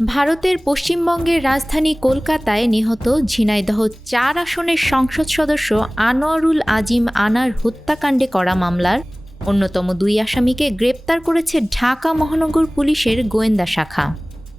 ভারতের পশ্চিমবঙ্গের রাজধানী কলকাতায় নিহত ঝিনাইদহ চার আসনের সংসদ সদস্য আনোয়ারুল আজিম আনার হত্যাকাণ্ডে করা মামলার। অন্যতম দুই আসামিকে গ্রেপ্তার করেছে ঢাকা মহানগর পুলিশের গোয়েন্দা শাখা।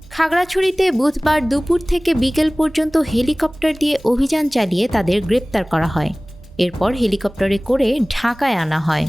খাগড়াছড়িতে বুধবার দুপুর থেকে বিকেল পর্যন্ত হেলিকপ্টার দিয়ে অভিযান চালিয়ে তাদের গ্রেপ্তার করা হয়। এরপর হেলিকপ্টারে করে ঢাকায় আনা হয়।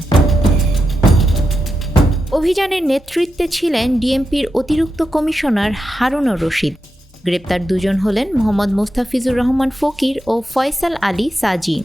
অভিযানের নেতৃত্বে ছিলেন ডিএমপির অতিরিক্ত কমিশনার হারুনুর রশিদ। গ্রেপ্তার দুজন হলেন মোহাম্মদ মোস্তাফিজুর রহমান ফকির ও ফয়সাল আলী সাজি।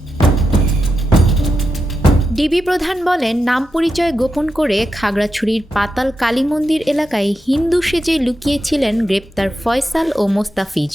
ডিবি প্রধান বলেন, নাম পরিচয় গোপন করে খাগড়াছড়ির পাতাল কালী মন্দির এলাকায় হিন্দু সেজে লুকিয়েছিলেন গ্রেপ্তার ফয়সাল ও মোস্তাফিজ।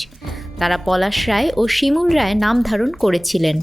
তারা পলাশ রায় ও শিমুল রায় নাম ধারণ করেছিলেন।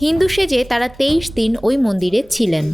হিন্দু সেজে তারা তেইশ দিন ওই মন্দিরে ছিলেন।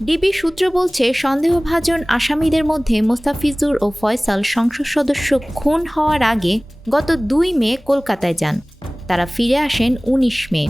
ডিবি সূত্র বলছে, সন্দেহভাজন আসামিদের মধ্যে মোস্তাফিজুর ও ফয়সাল সংসদ সদস্য খুন হওয়ার আগে গত দুই মে কলকাতায় যান। তারা ফিরে আসেন উনিশ মে।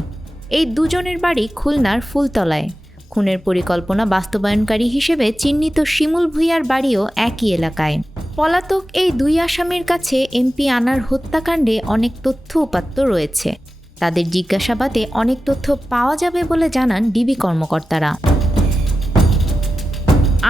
এই দুজনের বাড়ি খুলনার ফুলতলায়। খুনের পরিকল্পনা বাস্তবায়নকারী হিসেবে চিহ্নিত শিমুল ভুইয়ার বাড়িও একই এলাকায়। পলাতক এই দুই আসামির কাছে এমপি আনার হত্যাকাণ্ডে অনেক তথ্য উপাত্ত রয়েছে। তাদের জিজ্ঞাসাবাদে অনেক তথ্য পাওয়া যাবে বলে জানান ডিবি কর্মকর্তারা।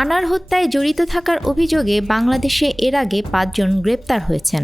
আনার হত্যায় জড়িত থাকার অভিযোগে বাংলাদেশে এর আগে পাঁচজন গ্রেপ্তার হয়েছেন।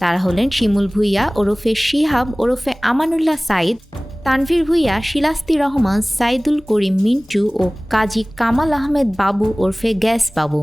তারা হলেন শিমুল ভুইয়া, ওরফে শিহাব, ওরফে আমানুল্লাহ সাইদ, তানভীর ভুইয়া, শিলাস্তি রহমান, সাইদুল করিম মিন্টু ও কাজী কামাল আহমেদ বাবু ওরফে গ্যাস বাবু।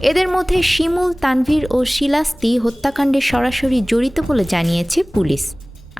এদের মধ্যে শিমুল, তানভীর ও শিলাস্তি হত্যাকাণ্ডে সরাসরি জড়িত বলে জানিয়েছে পুলিশ।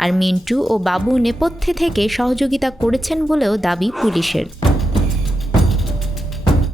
আর মিন্টু ও বাবু নেপথ্যে থেকে সহযোগিতা করেছেন বলেও দাবি পুলিশের।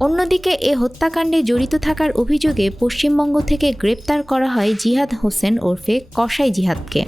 অন্যদিকে, এ হত্যাকাণ্ডে জড়িত থাকার অভিযোগে পশ্চিমবঙ্গ থেকে গ্রেপ্তার করা হয় জিহাদ হোসেন ওরফে কসাই জিহাদকে।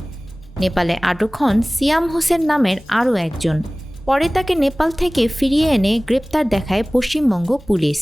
নেপালে আটক হন সিয়াম হোসেন নামের আরও একজন। পরে তাকে নেপাল থেকে ফিরিয়ে এনে গ্রেপ্তার দেখায় পশ্চিমবঙ্গ পুলিশ।